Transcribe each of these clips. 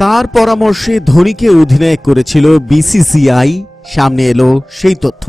কার পরামর্শে ধোনিকে অধিনায়ক করেছিল বিসিসিআই? সামনে এলো সেই তথ্য।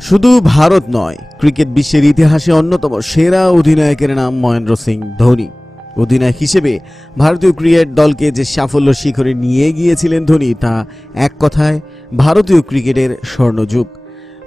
শুধু ভারত নয়, ক্রিকেট বিশ্বের ইতিহাসে অন্যতম সেরা অধিনায়কের নাম মহেন্দ্র সিং ধোনি। অধিনায়ক হিসেবে ভারতীয় ক্রিকেট দলকে যে সাফল্য শিখরে নিয়ে গিয়েছিলেন ধোনি তা এক কথায় ভারতীয় ক্রিকেটের স্বর্ণযুগ।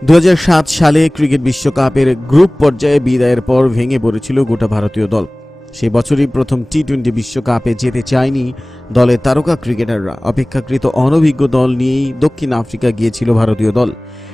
দু হাজার সাত সালে ক্রিকেট বিশ্বকাপের গ্রুপ পর্যায়ে বিদায়ের পর ভেঙে পড়েছিল গোটা ভারতীয় দল। সে বছরই প্রথম টি টোয়েন্টি বিশ্বকাপে যেতে চায়নি দলের তারকা ক্রিকেটাররা। অপেক্ষাকৃত অনভিজ্ঞ দল নিয়েই দক্ষিণ আফ্রিকা গিয়েছিল ভারতীয় দল।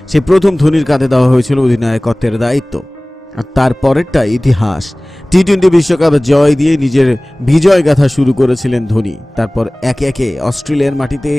সে প্রথম ধোনির কাঁধে দেওয়া হয়েছিল অধিনায়কত্বের দায়িত্ব। আর তারপরেরটা ইতিহাস। টি টোয়েন্টি বিশ্বকাপ জয় দিয়ে নিজের বিজয় গাথা শুরু করেছিলেন ধোনি। তারপর একে একে অস্ট্রেলিয়ার মাটিতে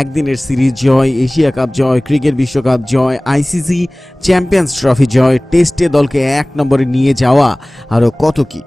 একদিনের সিরিজ জয়, এশিয়া কাপ জয়, ক্রিকেট বিশ্বকাপ জয় আইসিসি চ্যাম্পিয়ন্স ট্রফি জয়, টেস্টে দলকে এক নম্বরে নিয়ে যাওয়া আরও কত কি।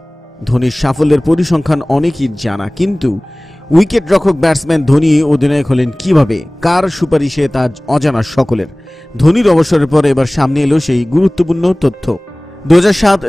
ধোনির সাফল্যের পরিসংখ্যান অনেকই জানা, কিন্তু উইকেট রক্ষক ব্যাটসম্যান ধোনি অধিনায়ক হলেন কীভাবে? কার সুপারিশে তা অজানা সকলের? ধোনির অবসরের পর এবার সামনে এলো সেই গুরুত্বপূর্ণ তথ্য। দু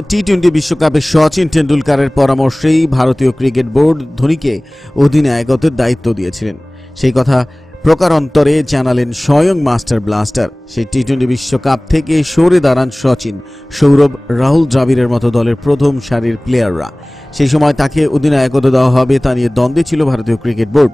টি টোয়েন্টি বিশ্বকাপে সচিন টেন্ডুলকারের পরামর্শেই ভারতীয় ক্রিকেট বোর্ড ধোনিকে অধিনায়কত্বের দায়িত্ব দিয়েছিলেন। সেই কথা প্রকারান্তরে জানালেন স্বয়ং মাস্টার ব্লাস্টার। সেই টি টোয়েন্টি বিশ্বকাপ থেকে সরে দাঁড়ান সচিন, সৌরভ, রাহুল দ্রাবিড়ের মতো দলের প্রথম সারির প্লেয়াররা সেই সময় তাকে অধিনায়কত্ব দেওয়া হবে তা নিয়ে দ্বন্দ্বে ছিল ভারতীয় ক্রিকেট বোর্ড।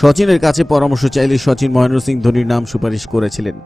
সচিনের কাছে পরামর্শ চাইলে সচিন মহেন্দ্র সিং ধোনির নাম সুপারিশ করেছিলেন।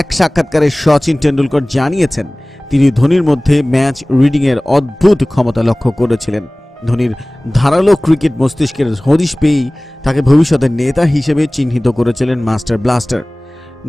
এক সাক্ষাৎকারে সচিন টেন্ডুলকর জানিয়েছেন, তিনি ধোনির মধ্যে ম্যাচ রিডিংয়ের অদ্ভুত ক্ষমতা লক্ষ্য করেছিলেন। ধোনির ধারালো ক্রিকেট মস্তিষ্কের হদিশ পেয়েই তাকে ভবিষ্যতের নেতা হিসেবে চিহ্নিত করেছিলেন মাস্টার ব্লাস্টার।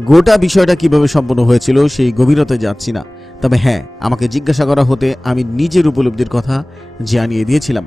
গোটা বিষয়টা কীভাবে সম্পন্ন হয়েছিল সেই গভীরতায় যাচ্ছি না। তবে হ্যাঁ আমাকে জিজ্ঞাসা করা হতে আমি নিজের উপলব্ধির কথা জানিয়ে দিয়েছিলাম।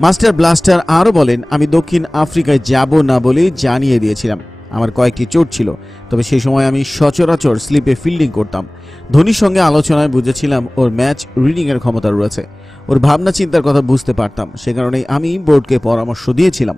মাস্টার ব্লাস্টার আরও বলেন, আমি দক্ষিণ আফ্রিকায় যাব না বলে জানিয়ে দিয়েছিলাম। আমার কয়েকটি চোট ছিল, তবে সেই সময় আমি সচরাচর স্লিপে ফিল্ডিং করতাম। ধোনির সঙ্গে আলোচনায় বুঝেছিলাম, ওর ম্যাচ রিডিংয়ের ক্ষমতা রয়েছে। ওর ভাবনা চিন্তার কথা বুঝতে পারতাম, সে কারণেই আমি বোর্ডকে পরামর্শ দিয়েছিলাম।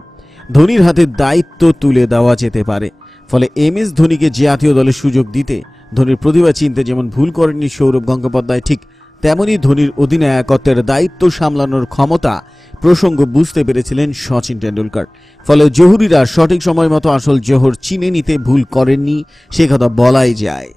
ধোনির হাতে দায়িত্ব তুলে দেওয়া যেতে পারে, ফলে এম এস ধোনিকে জাতীয় দলে সুযোগ দিতে ধোনির প্রতিভা চিনতে যেমন ভুল করেননি সৌরভ গঙ্গোপাধ্যায়, ঠিক তেমনই ধোনির অধিনায়কত্বের দায়িত্ব সামলানোর ক্ষমতা প্রসঙ্গ বুঝতে পেরেছিলেন সচিন টেন্ডুলকার ফলে জহুরিরা সঠিক সময় মতো আসল জোহর চিনে নিতে ভুল করেননি, সে কথা বলাই যায়।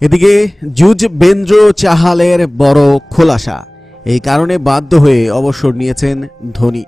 এদিকে যুজবেন্দ্র চাহালের বড় খোলাসা, এই কারণে বাধ্য হয়ে অবসর নিয়েছেন ধোনি।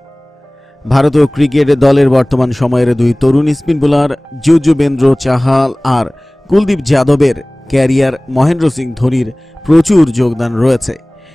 ভারতীয় ক্রিকেট দলের বর্তমান সময়ের দুই তরুণ স্পিন বোলার যুজবেন্দ্র চাহাল আর কুলদীপ যাদবের ক্যারিয়ার মহেন্দ্র সিং ধোনির প্রচুর যোগদান রয়েছে।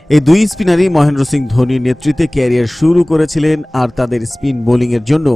এই দুই স্পিনারই মহেন্দ্র সিং ধোনির নেতৃত্বে ক্যারিয়ার শুরু করেছিলেন আর তাদের স্পিন বোলিংয়ের জন্য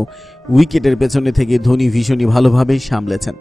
উইকেটের পেছনে থেকে ধোনি ভীষণই ভালোভাবে সামলেছেন।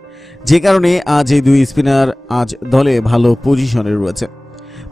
যে কারণে আজ এই দুই স্পিনার আজ দলে ভালো পজিশনে রয়েছে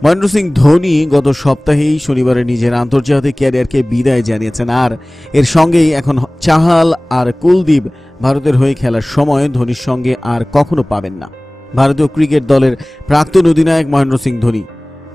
মহেন্দ্র সিং ধোনি গত সপ্তাহেই শনিবারে নিজের আন্তর্জাতিক ক্যারিয়ারকে বিদায় জানিয়েছেন আর এর সঙ্গেই এখন চাহাল আর কুলদীপ ভারতের হয়ে খেলার সময় ধোনির সঙ্গে আর কখনো পাবেন না। ভারতীয় ক্রিকেট দলের প্রাক্তন অধিনায়ক মহেন্দ্র সিং ধোনি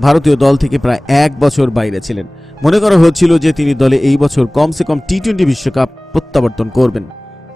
ভারতীয় দল থেকে প্রায় এক বছর বাইরে ছিলেন। মনে করা হচ্ছিল যে তিনি দলে এই বছর কমসে কম টি টোয়েন্টি বিশ্বকাপ প্রত্যাবর্তন করবেন।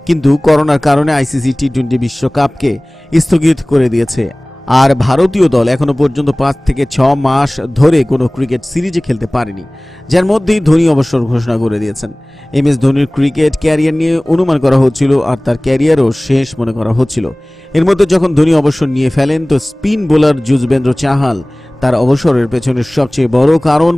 কিন্তু করোনার কারণে আইসিসি টি টোয়েন্টি বিশ্বকাপকে স্থগিত করে দিয়েছে আর ভারতীয় দল এখনও পর্যন্ত পাঁচ থেকে ছ মাস ধরে কোনো ক্রিকেট সিরিজে খেলতে পারেনি, যার মধ্যেই ধোনি অবসর ঘোষণা করে দিয়েছেন। এম এস ধোনির ক্রিকেট ক্যারিয়ার নিয়ে অনুমান করা হচ্ছিল আর তার ক্যারিয়ারও শেষ মনে করা হচ্ছিল। এর মধ্যে যখন ধোনি অবসর নিয়ে ফেলেন, তো স্পিন বোলার যুজবেন্দ্র চাহাল তার অবসরের পেছনে সবচেয়ে বড় কারণ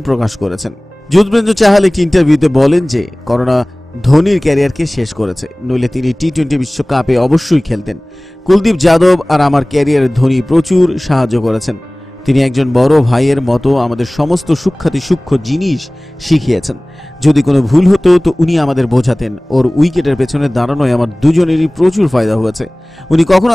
প্রকাশ করেছেন। যুজবেন্দ্র চাহাল একটি ইন্টারভিউতে বলেন যে, করোনা ধোনির ক্যারিয়ারকে শেষ করেছে। নইলে তিনি টি টোয়েন্টি বিশ্বকাপে অবশ্যই খেলতেন। কুলদীপ যাদব আর আমার ক্যারিয়ারে ধোনি প্রচুর সাহায্য করেছেন। তিনি একজন বড় ভাইয়ের মতো আমাদের সমস্ত সূক্ষাতি সূক্ষ্ম জিনিস শিখিয়েছেন। যদি কোনো ভুল হতো, তো উনি আমাদের বোঝাতেন। ওর উইকেটের পেছনে দাঁড়ানোয় আমার দুজনেরই প্রচুর ফায়দা হয়েছে। উনি কখনো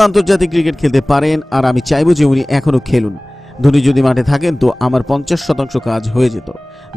আন্তর্জাতিক ক্রিকেট খেলতে পারেন, আর আমি চাইব যে উনি এখনও খেলুন। ধোনি যদি মাঠে থাকেন তো আমার পঞ্চাশ শতাংশ কাজ হয়ে যেত।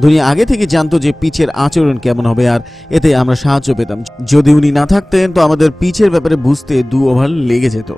ধোনি আগে থেকে জানতো যে পিচের আচরণ কেমন হবে আর এতে আমরা সাহায্য পেতাম। যদি উনি না থাকতেন তো আমাদের পিচের ব্যাপারে বুঝতে দু ওভার লেগে যেত।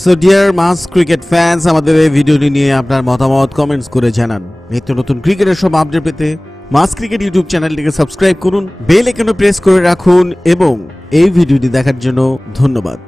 So dear mass cricket fans আমাদের এই ভিডিওটি নিয়ে আপনার মতামত কমেন্টস করে জানান। নিত্য নতুন ক্রিকেটের সব আপডেট পেতে মাস ক্রিকেট ইউটিউব চ্যানেলটিকে সাবস্ক্রাইব করুন বেল এখানে প্রেস করে রাখুন এবং এই ভিডিওটি দেখার জন্য ধন্যবাদ।